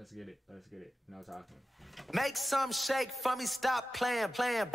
Let's get it. Let's get it. No talking. Make some shake for me, stop playing, playing.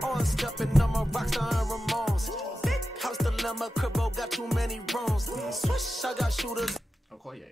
On stepping on my rockstar and Ramones. Big house dilemma, cribbo got too many rooms. Swish, I got shooters. Oh, Okoye.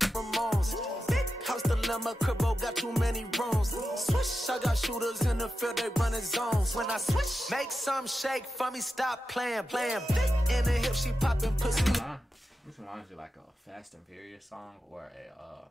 Ramones. Big house dilemma, cribbo got too many rooms. Swish, I got shooters in the field, they running zones. When I switch, make some shake for me, stop playing, playing. In the hip, she popping pussy. Huh? This reminds me like a Fast and Furious song or a uh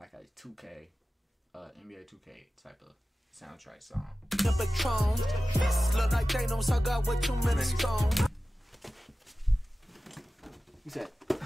like a 2K uh NBA 2K type of soundtrack song. The Patron. This look like Thanos, I got way too many stones. You said, you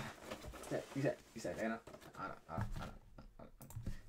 said, you said, you said Anna. Anna, Anna, Anna, Anna.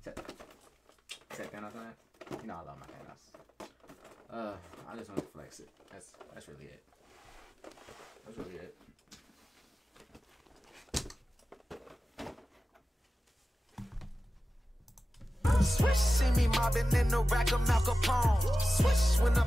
Said, said Thanos on that. You know I love my Thanos. Uh, I just want to flex it. That's that's really it. That's really it. Swish, see me mobbing in the rack of Mal Capone. Swish when I,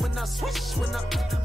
when I swish, when I,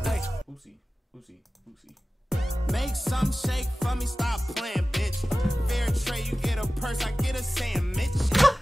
hey. Oopsie, oopsie, oopsie. Make some shake for me, stop playing, bitch. Fair trade, you get a purse, I get a sandwich.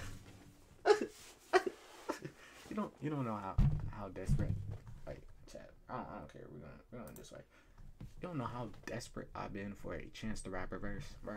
You don't you don't know how how desperate like chat. I don't, I don't care. We're gonna we're gonna this way. You don't know how desperate I've been for a Chance to rap a verse, bro.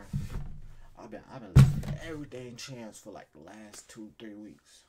I've been I've been listening to everything Chance for like the last two three weeks,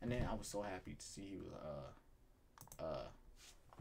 and then I was so happy to see he was uh uh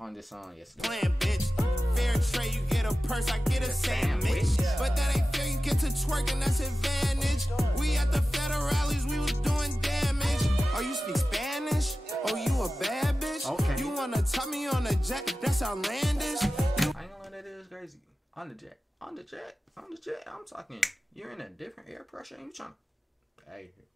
on this song yesterday. Playing, bitch. Fair trade, you get a purse, I get a sandwich. But that ain't fair, you get to twerk and that's advantage. We at the federal rallies, we was doing damage. Oh, you speak Spanish? Oh, you a bad bitch? Okay. You wanna top me on a jet? That's outlandish. You I ain't gonna lie, that is crazy. On the jet, on the jet, on the jet. I'm talking. You're in a different air pressure. and You trying? to. Hey,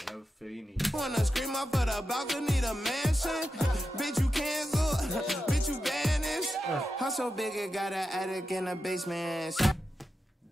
whatever feel you need. wanna scream up for the balcony, the mansion? bitch, you cancel. bitch, you banished. House uh. so big, it got an attic in the basement.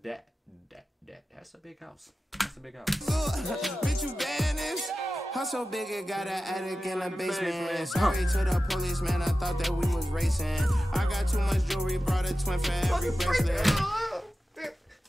That that that that's a big house. That's a big house. Bitch, you banished. House so big it got an attic in the basement. basement. Sorry to the police, man. I thought that we was racing. I got too much jewelry, brought a twin for every bracelet.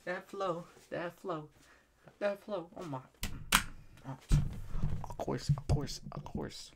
That flow, that flow, that flow. Oh my. Oh. Of course, of course, of course.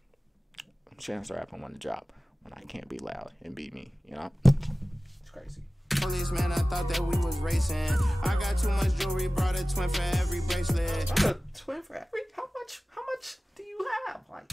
Chance the Rapper won the job when I can't be loud and be me. You know, it's crazy. Police, man. I thought that we was racing. I got too much jewelry, brought a twin for every bracelet. a twin for every. How much? How much do you have? Like,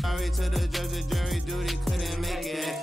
Sorry to the judge, the jury duty couldn't make it.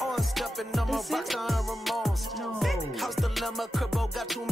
On stepping on my rockstar and Ramones. No. Big house dilemma, cribbo got too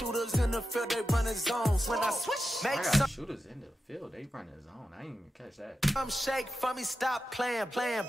shooters in the field, they running zones. When I switch, I make got some shooters in the field. They running zone. I didn't even catch that. Some shake for me, stop playing, playing.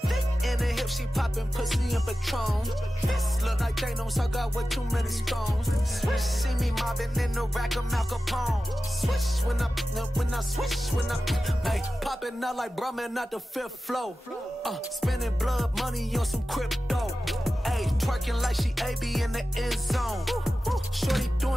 In the hip, she popping pussy and Patron. This look like Thanos, I got way too many stones. Swish, see me mobbing in the rack of Mal Capone. Swish when I, when I switch, when I, hey, popping out like Brahman out the fifth flow. Uh, spending blood money on some crypto. Hey, twerking like she AB in the end zone.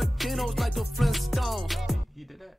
Shorty dinos like the Flintstones. He did that.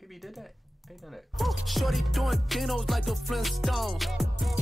Maybe he did that. He done that. Shorty doing dinos like the Flintstones.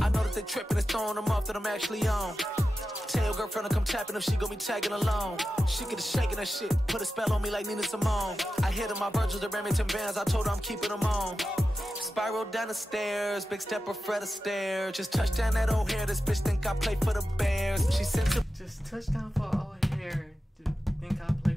I know that they tripping and throwing them off that I'm actually on. Tell your girlfriend to come tapping if she gon' be tagging along. She get to shaking that shit, put a spell on me like Nina Simone. I hit her my Virgil the Remington bands, I told her I'm keeping them on. Spiral down the stairs, big stepper Fred Astaire. Just touch down that old hair, this bitch think I play for the Bears. She sent to Just touchdown for all hair. Think I play for the Bears.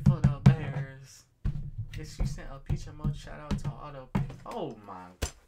Yes, she sent a peach emoji. Shout out to all the. Oh my.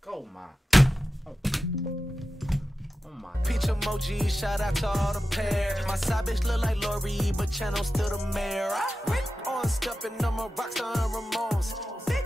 Oh my. Oh, oh my. Peach emoji, shout out to all the pair. My side bitch look like Lori, but channel still the mayor. I on stepping on my rockstar Ramones. Big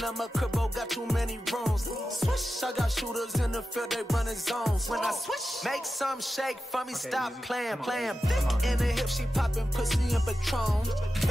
house dilemma, cribbo got too many rooms. Swish, I got shooters in the field, they running zones. When I switch, make some shake for me, stop easy. playing, Come playing. on. In the hip, she popping pussy and Patron.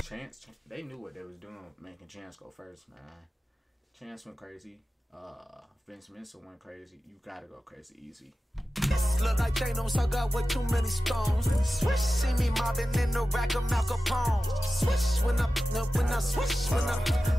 Chance, they knew what they was doing, making Chance go first, man. Chance went crazy. Uh, Vince Mensa went crazy. You gotta go crazy easy. This look like Thanos, I got way too many stones. Swish, see me mobbing in the rack of Mal Capone. Swish when I, when I switch, when I.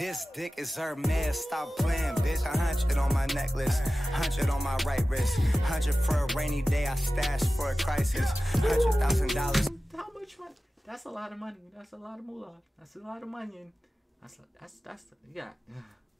This dick is her man. Stop playing, bitch. A hundred on my necklace, hundred on my right wrist, hundred for a rainy day. I stash for a crisis. Hundred thousand dollars. How much money? That's a lot of money. That's a lot of moolah. That's a lot of money. That's that's that's you got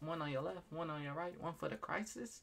one on your left, one on your right, one for the crisis,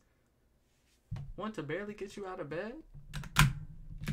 one to barely get you out of bed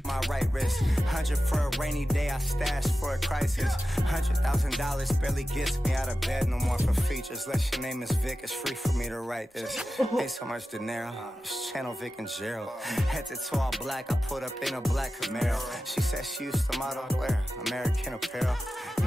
my right wrist. Hundred for a rainy day, I stash for a crisis. Hundred thousand dollars barely gets me out of bed, no more for features. Unless your name is Vic, it's free for me to write this. Ain't so much dinero, it's channel Vic and Gerald. Head to toe all black, I put up in a black Camaro. She said she used to model wear American apparel.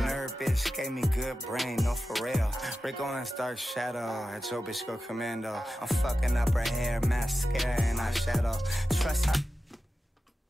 Nerd bitch gave me good brain, no for real. Rick Owens dark shadow, at Joe bitch go commando. I'm fucking up her hair, mascara and eyeshadow. Trust her.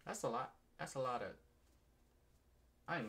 That's a lot. That's a lot of. I ain't.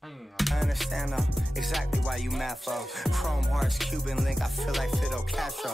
I, I understand though exactly why you mad for Chrome Hearts, Cuban Link. I feel like Fidel Castro.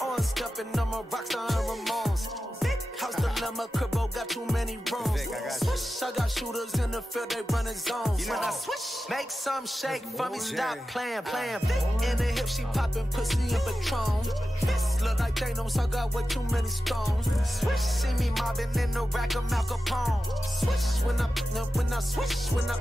On stepping, I'm a rockstar and Ramones. House dilemma, cribbo got too many rooms. Vic, I got Swish, I got shooters in the field, they running zones. You know, when I swish, make some shake for me, stop playing, uh. playing. Vic in the hip, she popping pussy and Patron. This look like they know, I got way too many stones. Swish, see me mobbing in the rack of Mal Capone. Swish, when I, when I swish, when I,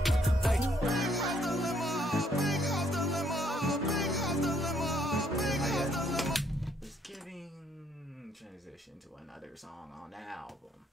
song on the album.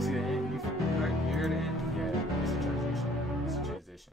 See the end? You, you the end? Yeah, it's a transition. It's a transition.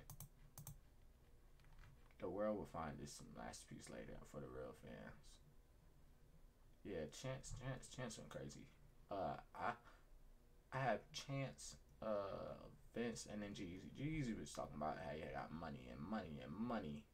The world will find this masterpiece later for the real fans. Yeah, Chance, Chance, Chance went crazy. Uh, I, I have Chance, uh, Vince, and then G-Eazy. G-Eazy was talking about how he got money and money and money.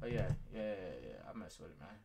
But yeah, yeah, yeah, yeah. I mess with it, man.